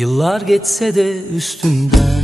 Yıllar geçse de üstünden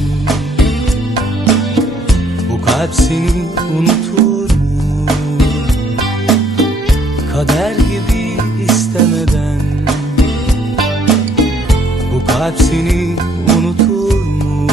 Bu kalp seni unutur mu? Kader gibi istemeden Bu kalp seni unutur mu?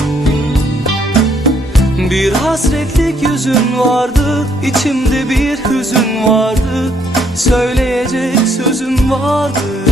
Bir hasretlik yüzün vardı içimde bir hüzün vardı Söyleyecek sözüm vardı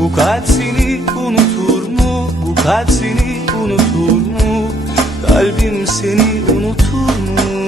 Bu kalp kalp seni unutur mu? Kalbim seni unutur mu?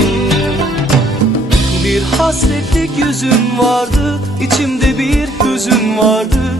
Bir hasretlik yüzün vardı içimde bir hüzün vardı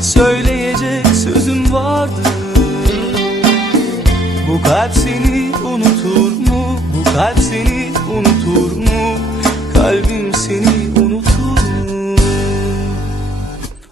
Söyleyecek sözüm vardı Bu kalp seni unutur mu? Bu kalp seni unutur mu? Kalbim seni unutur mu?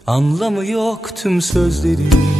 Anlamı yok tüm sözlerin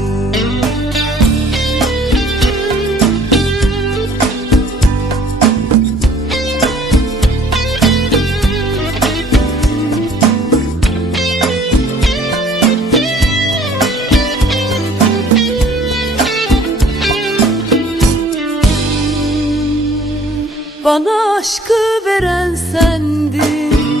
Bana aşkı veren sendin.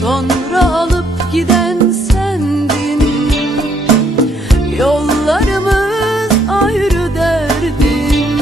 Sonra alıp giden sendin. Yollarımız ayrı derdin.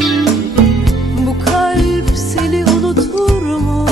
Bu kalp seni unutur mu?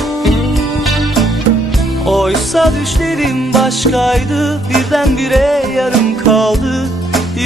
Oysa düşlerim başkaydı Birdenbire yarım kaldı.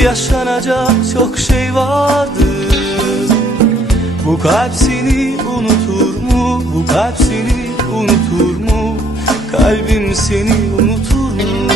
Yaşanacak çok şey vardı Bu kalp seni unutur mu? Bu kalp seni unutur mu? Kalbim seni unutur mu?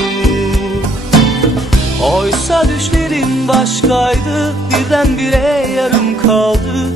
Oysa düşlerim başkaydı Birdenbire yarım kaldı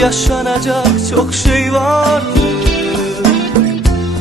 Yaşanacak çok şey vardı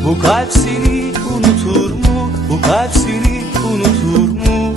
bu kalp seni unutur mu? Bu kalp seni unutur mu?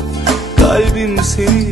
Kalbim seni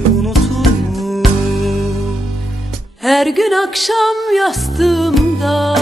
gün akşam yastığımda.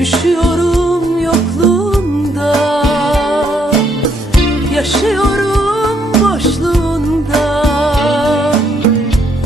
Üşüyorum yokluğunda Yaşıyorum boşluğunda.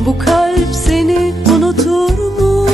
Bu kalp seni unutur mu?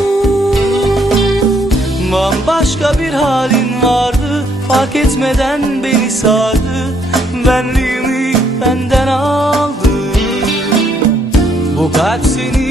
Bambaşka bir halin vardı Fark etmeden beni sardı. Benliğimi benden aldı. Bu kalp seni